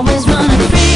always running free.